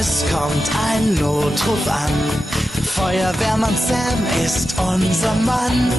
Es kommt ein Notruf an. Feuerwehrmann Sam ist unser Mann.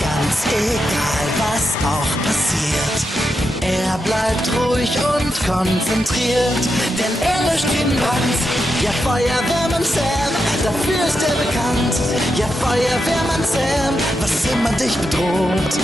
Ganz egal, was auch passiert. Er bleibt ruhig und konzentriert, denn er löscht den Brand. Ja, Feuerwehrmann Sam, dafür ist er bekannt. Ja, Feuerwehrmann Sam, was immer dich bedroht.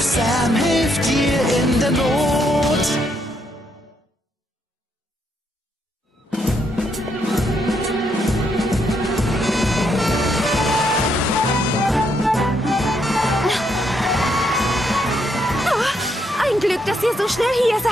Sam hilft dir in der Not.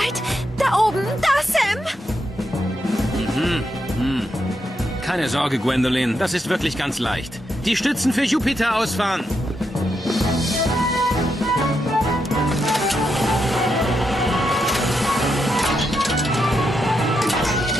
Seid. Da oben, da Sam. Keine Sorge, Gwendolyn, das ist wirklich ganz leicht. Die Stützen für Jupiter ausfahren.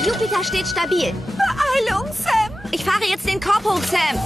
Jupiter steht stabil. Beeilung, Sam. Ich fahre jetzt den Korb hoch, Sam.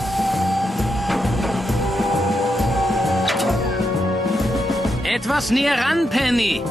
Etwas näher ran, Penny.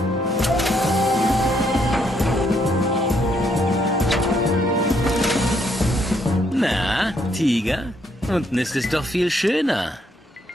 Na, Tiger? Unten ist es doch viel schöner.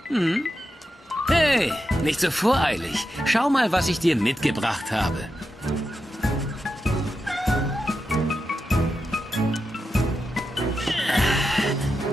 Hm? Hey, nicht so voreilig. Schau mal, was ich dir mitgebracht habe.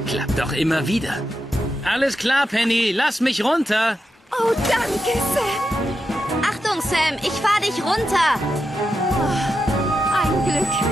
Klappt doch immer wieder. Alles klar, Penny. Lass mich runter. Oh, danke, Sam. Achtung, Sam, ich fahre dich runter. Oh, ein Glück,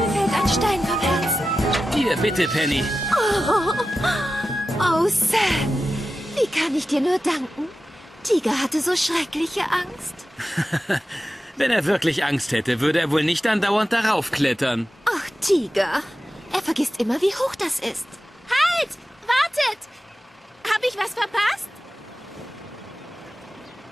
Hier, bitte, Penny. Oh, Sam, wie kann ich dir nur danken? Tiger hatte so schreckliche Angst. Wenn er wirklich Angst hätte, würde er wohl nicht andauernd darauf klettern. Ach, Tiger. Er vergisst immer, wie hoch das ist. Halt! Wartet! Hab ich was verpasst?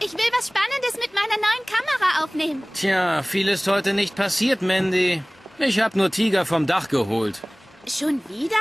Ich will was Spannendes mit meiner neuen Kamera aufnehmen. Tja, viel ist heute nicht passiert, Mandy. Ich hab nur Tiger vom Dach geholt. Schon wieder?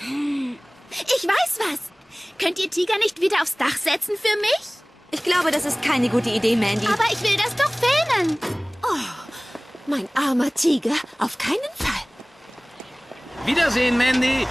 Hm. Ich weiß was. Könnt ihr Tiger nicht wieder aufs Dach setzen für mich? Ich glaube, das ist keine gute Idee, Mandy. Aber ich will das doch filmen. Oh, mein armer Tiger. Auf keinen Fall. Wiedersehen, Mandy.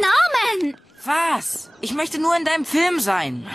Norman! Was? Ich möchte nur in deinem Film sein.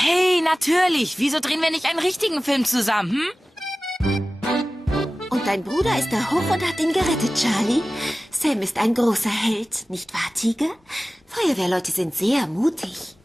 Hey, natürlich. Wieso drehen wir nicht einen richtigen Film zusammen, hm? Und dein Bruder ist da hoch und hat ihn gerettet, Charlie. Sam ist ein großer Held, nicht wahr, Tiger? Feuerwehrleute sind sehr mutig.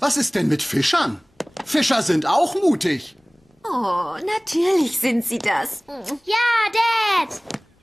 Was ist denn mit Fischern? Fischer sind auch mutig. Oh, natürlich sind sie das. Ja, Dad!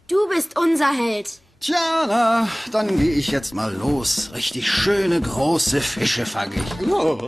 Du bist unser Held. Tja, na, dann gehe ich jetzt mal los. Richtig schöne große Fische fange ich. Oh.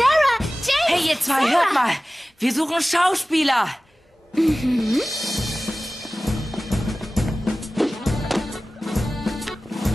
Sarah, James! Hey, ihr zwei, hört mal. Wir suchen Schauspieler.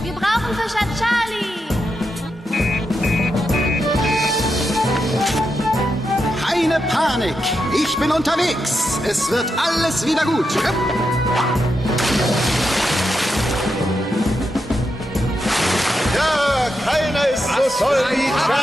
Wir brauchen Fischer Charlie. Keine Panik. Ich bin unterwegs. Es wird alles wieder gut. Ja, keiner ist so toll wie Charlie.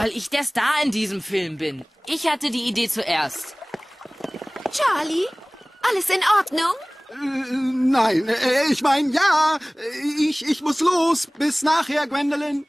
Weil ich der Star in diesem Film bin. Ich hatte die Idee zuerst. Charlie, alles in Ordnung? Äh, Nein, äh, ich meine, ja. Ich, ich muss los. Bis nachher, Gwendolyn.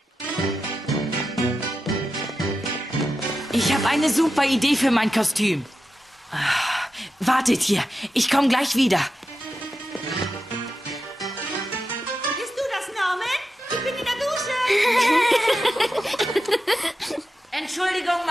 Ich habe eine super Idee für mein Kostüm. Ah, Wartet hier. Ich komme gleich wieder.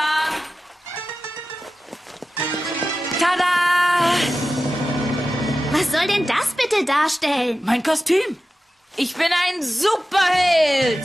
Mom. Tada! Was soll denn das bitte darstellen? Mein Kostüm. Ich bin ein Superheld.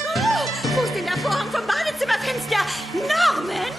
Oh, wo ist denn der Vorhang vom Badezimmerfenster? Norman?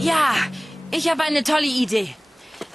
Ja, ich habe eine tolle Idee.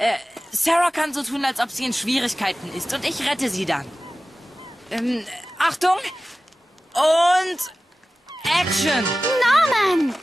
Äh, Sarah kann so tun, als ob sie in Schwierigkeiten ist und ich rette sie dann. Ähm, Achtung! Und Action! Norman!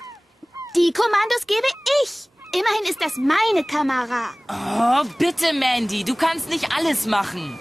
Die Kommandos gebe ich. Immerhin ist das meine Kamera. Oh, bitte, Mandy, du kannst nicht alles machen.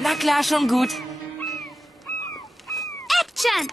Na klar, schon gut. Action!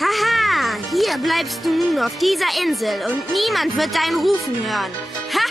Haha, hier bleibst du nun auf dieser Insel und niemand wird dein Rufen hören. Hahaha!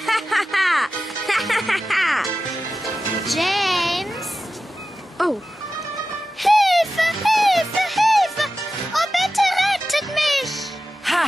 Oh. Hilfe, Hilfe, Hilfe! Oh, bitte rettet mich! Ha!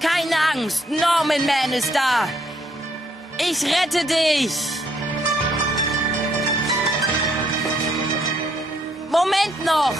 Keine Angst, Norman Man ist da. Ich rette dich. Moment noch.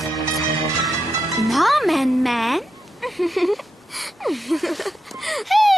Norman Man?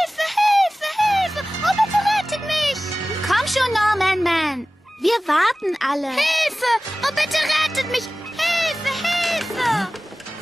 Wir warten alle. Hilfe! Oh, bitte rettet mich! Hilfe, Hilfe!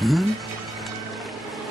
Hm?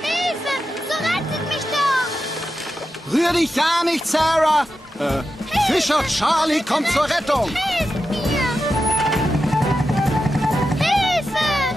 Hilfe! So rettet mich doch! Rühr dich ja nicht, Sarah! Äh, Fischer Charlie kommt zur Rettung! Hilfe!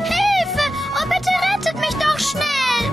Hilfe! Oh, bitte rettet mich doch schnell!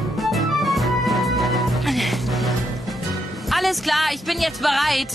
Alles klar, ich bin jetzt bereit.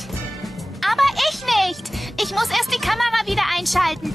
Aber ich nicht. Ich muss erst die Kamera wieder einschalten.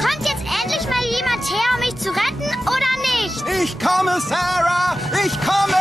Kommt jetzt endlich mal jemand her, um mich zu retten, oder nicht? Ich komme, Sarah! Ich komme!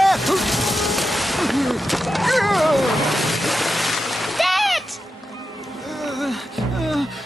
Dad!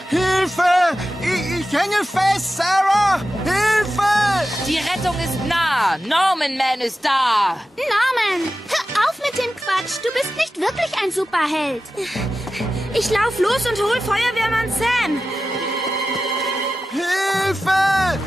Hilfe! Ich, ich hänge fest, Sarah! Hilfe! Die Rettung ist nah. Norman Man ist da. Norman, auf mit dem Quatsch. Du bist nicht wirklich ein Superheld. Ich lauf los und hol Feuerwehrmann Sam. Hilfe!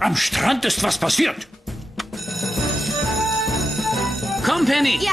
Am Strand ist was passiert. Komm, Penny. Ja,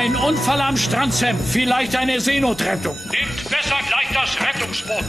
Ein Unfall am Strand, Sam. Vielleicht eine Seenotrettung. Das Rettungsboot.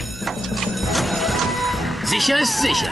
Sicher ist sicher.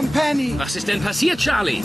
Sam Penny. Was ist denn passiert, Charlie?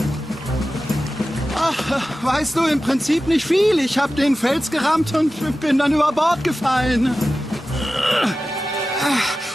Ach, weißt du, im Prinzip nicht viel. Ich habe den Fels gerammt und bin dann über Bord gefallen.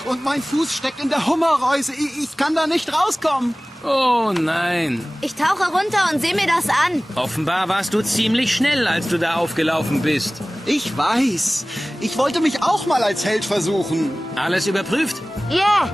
Und mein Fuß steckt in der Hummerreuse. Ich, ich kann da nicht rauskommen. Oh nein. Ich tauche runter und sehe mir das an. Offenbar warst du ziemlich schnell, als du da aufgelaufen bist. Ich weiß. Ich wollte mich auch mal als Held versuchen. Alles überprüft? Ja.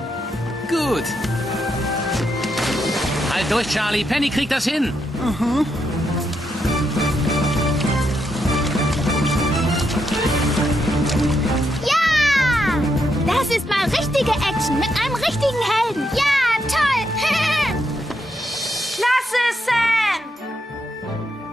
Gut. Halt durch, Charlie. Penny kriegt das hin. Ja! Das ist mal richtige Action mit einem richtigen Helden. Ja, toll. Klasse, Sam.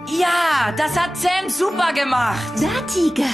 Ja, das hat Sam super gemacht. Na, Tiger,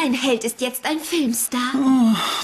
dein Held ist jetzt ein Filmstar.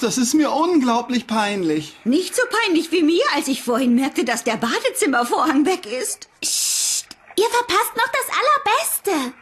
Das ist mir unglaublich peinlich. Nicht so peinlich wie mir, als ich vorhin merkte, dass der Badezimmervorhang weg ist. Psst, ihr verpasst noch das Allerbeste.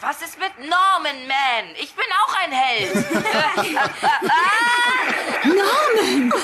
Was ist mit Norman Man? Ich bin auch ein Held. Norman!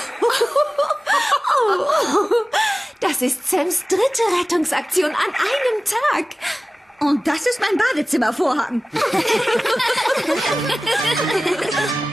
Das ist Sams dritte Rettungsaktion an einem Tag. Und das ist mein Badezimmervorhang.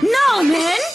Norman?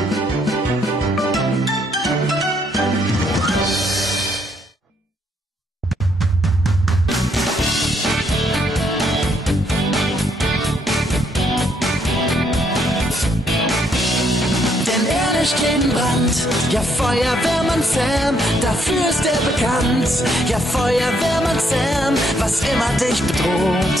Löscht jeden Brand. Ja, Feuerwehrmann Sam, dafür ist er bekannt. Ja, Feuerwehrmann Sam, was immer dich bedroht.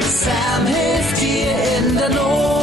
Sam hilft dir in der Not.